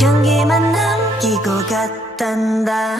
향기만 남기고 갔단다.